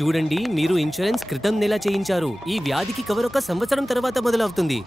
చూడండి మీరు ఇన్సూరెన్స్ క్రితం నెల చేయించారు. ఈ వ్యాధికి కవర్ ఒక సంవత్సరం తర్వాత మొదలవుతుంది.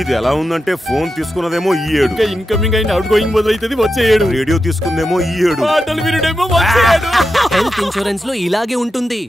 ఇది ఎలా ఉందంటే ఫోన్ తీసుకున్నదేమో ఈ ఏడు. ఇన్కమింగ్ అయిన అవుట్ గోయింగ్ మొదలైతుంది వచ్చే ఏడు. రేడియో తీసుకుందేమో ఈ ఏడు. పాటలు వినడేమో వచ్చే ఏడు. హెల్త్ ఇన్సూరెన్స్లో ఇలాగే ఉంటుంది.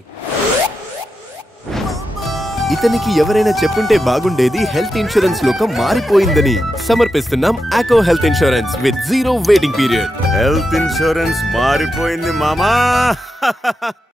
ఇతనికి ఎవరైనా చెప్పుంటే బాగుండేది హెల్త్ ఇన్సూరెన్స్ లోకం మారిపోయిందని సమర్పిస్తున్నాం Acko health insurance with zero waiting period health insurance మారిపోయింది మామా.